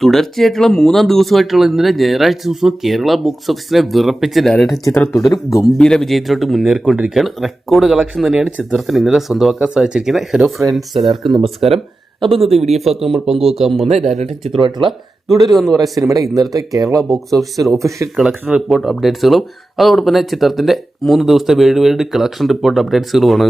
തുടർച്ചയായിട്ടുള്ള മൂന്നാം ദിവസമായിട്ടുള്ള ഇന്നലെ ഞായറാഴ്ച ദിവസവും കേരള ബോക്സ് ഓഫീസിനെ വിറപ്പിച്ച ഡയറക്ടർ ചിത്രം തുടരും. ഗംഭീര വിജയത്തിലോട്ട് മുന്നേറിക്കൊണ്ടിരിക്കുകയാണ്. റെക്കോർഡ് കളക്ഷൻ തന്നെയാണ് ചിത്രത്തിന് ഇന്നലെ സ്വന്തമാക്കാൻ സാധിച്ചിരിക്കുന്നത്. ഹലോ ഫ്രണ്ട്സ് എല്ലാവർക്കും നമസ്കാരം. അപ്പോൾ ഇന്നത്തെ വീഡിയോ ഭാഗത്ത് നമ്മൾ പങ്കുവെക്കാൻ പോകുന്ന ഡയറക്ടർ ചിത്രമായിട്ടുള്ള തുടരും എന്ന് പറയുന്ന സിനിമയുടെ ഇന്നത്തെ കേരള ബോക്സ് ഓഫീസിൽ ഒഫീഷ്യൽ കളക്ഷൻ റിപ്പോർട്ട് അപ്ഡേറ്റ്സുകളും അതോടൊപ്പം തന്നെ ചിത്രത്തിന്റെ മൂന്ന് ദിവസത്തെ വേൾഡ് വേൾഡ് കളക്ഷൻ റിപ്പോർട്ട് അപ്ഡേറ്റ്സുകളുമാണ്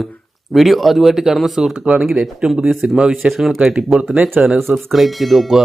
വീഡിയോ ആദ്യമായിട്ട് കാണുന്ന സുഹൃത്തുക്കളാണെങ്കിൽ ഏറ്റവും പുതിയ സിനിമാ വിശേഷങ്ങൾക്കായിട്ട് ഇപ്പോൾ തന്നെ ചാനൽ സബ്സ്ക്രൈബ് ചെയ്ത് നോക്കുക.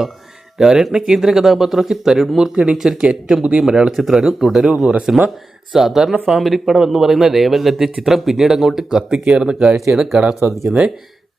ലാലേട്ടനെ കേന്ദ്ര കഥാപാത്രമാക്കി തരുൺമൂർത്തി അണിയിച്ചൊരുക്കിയ ഏറ്റവും പുതിയ മലയാള ചിത്രമാണ് തുടരും എന്ന് പറയുന്ന സിനിമ. സാധാരണ ഫാമിലി പടം എന്ന് പറയുന്ന ലേവലിലെത്തിയ ചിത്രം പിന്നീട് അങ്ങോട്ട് കത്തിക്കയറുന്ന കാഴ്ചയാണ് കാണാൻ സാധിക്കുന്നത്.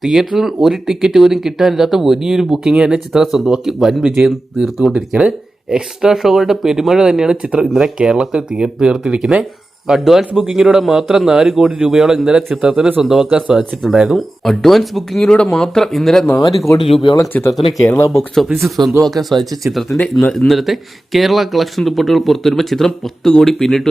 തിയേറ്ററിൽ ഒരു ടിക്കറ്റ് പോലും കിട്ടാനില്ലാത്ത വലിയൊരു ബുക്കിംഗ് തന്നെ ചിത്രം സ്വന്തമാക്കി വൻ വിജയം തീർത്തുകൊണ്ടിരിക്കുകയാണ്. എക്സ്ട്രാ ഷോകളുടെ പെരുമഴ തന്നെയാണ് ചിത്രം ഇന്നലെ കേരളത്തിൽ തീർ തീർത്തിരിക്കുന്നത്. അഡ്വാൻസ് ബുക്കിങ്ങിലൂടെ മാത്രം നാല് കോടി രൂപയോളം ഇന്നലെ ചിത്രത്തിന് സ്വന്തമാക്കാൻ സാധിച്ചിട്ടുണ്ടായിരുന്നു. അഡ്വാൻസ് ബുക്കിങ്ങിലൂടെ മാത്രം ഇന്നലെ നാല് കോടി രൂപയോളം ചിത്രത്തിന് കേരള ബോക്സ് ഓഫീസിൽ സ്വന്തമാക്കാൻ സാധിച്ച ചിത്രത്തിന്റെ ഇന്ന- ഇന്നലത്തെ കേരള കളക്ഷൻ റിപ്പോർട്ടുകൾ പുറത്തുവരുമ്പോൾ ചിത്രം പത്ത് കോടി പിന്നിട്ടു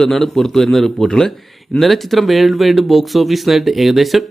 എന്നാണ് പുറത്തു വരുന്ന റിപ്പോർട്ടുകൾ ഇന്നലെ ചിത്രം വേൾഡ് വൈഡ് ബോക്സ് ഓഫീസിനായിട്ട് ഏകദേശം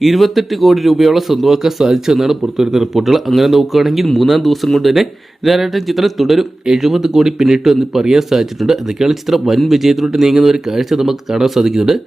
ഇരുപത്തെട്ട് കോടി രൂപയോളം സ്വന്തമാക്കാൻ സാധിച്ചെന്നാണ് പുറത്തുവരുന്ന റിപ്പോർട്ടുകൾ. അങ്ങനെ നോക്കുകയാണെങ്കിൽ മൂന്നാം ദിവസം കൊണ്ട് തന്നെ ലാലേട്ടൻ ചിത്രം തുടരും. എഴുപത് കോടി പിന്നിട്ടു എന്ന് പറയാൻ സാധിച്ചിട്ടുണ്ട്. അതൊക്കെയാണ് ചിത്രം. വൻ വിജയത്തിലോട്ട് നീങ്ങുന്ന ഒരു കാഴ്ച നമുക്ക് കാണാൻ സാധിക്കുന്നുണ്ട്.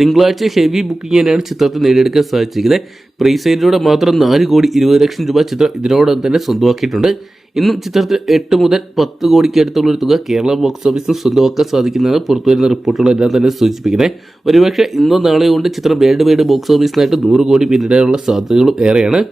തിങ്കളാഴ്ച ഹെവി ബുക്കിംഗ് തന്നെയാണ് ചിത്രത്തെ നേടിയെടുക്കാൻ സാധിച്ചിരിക്കുന്നത്. പ്രീസെയിലൂടെ മാത്രം നാല് കോടി ഇരുപത് ലക്ഷം രൂപ ചിത്രം ഇതിനോടൊപ്പം തന്നെ സ്വന്തമാക്കിയിട്ടുണ്ട്. ഇന്നും ചിത്രത്തിൽ എട്ട് മുതൽ പത്ത് കോടിക്ക് അടുത്തുള്ള ഒരു തുക കേരള ബോക്സ് ഓഫീസിൽ സ്വന്തമാക്കാൻ സാധിക്കുന്നതാണ് പുറത്തുവരുന്ന റിപ്പോർട്ടുകളെല്ലാം തന്നെ സൂചിപ്പിക്കുന്നത്. ഒരുപക്ഷെ ഇന്നോ നാളെ കൊണ്ട് ചിത്രം വേൾഡ് വൈഡ് ബോക്സ് ഓഫീസിനായിട്ട് നൂറ് കോടി പിന്നിടാനുള്ള സാധ്യതകളും ഏറെയാണ്.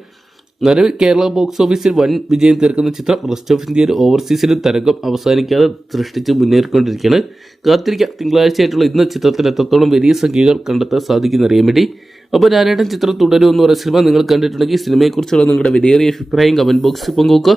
നിലവിൽ കേരള ബോക്സ് ഓഫീസിൽ വൻ വിജയം തീർക്കുന്ന ചിത്രം റെസ്റ്റ് ഓഫ് ഇന്ത്യയിൽ ഓവർസീസിലും തരംഗം അവസാനിക്കാതെ സൃഷ്ടിച്ച് മുന്നേറിക്കൊണ്ടിരിക്കുകയാണ്. കാത്തിരിക്കാം. തിങ്കളാഴ്ചയായിട്ടുള്ള ഇന്ന് ചിത്രത്തിൽ എത്രത്തോളം വലിയ സംഖ്യകൾ കണ്ടെത്താൻ സാധിക്കുന്ന അറിയാൻ വേണ്ടി. അപ്പോൾ ഞാനേട്ടൻ ചിത്രം തുടരുമെന്ന് പറയുന്ന സിനിമ നിങ്ങൾ കണ്ടിട്ടുണ്ടെങ്കിൽ സിനിമയെക്കുറിച്ചുള്ള നിങ്ങളുടെ വിലയേറിയ അഭിപ്രായം കമന്റ് ബോക്സിൽ പങ്കുവെക്കുക.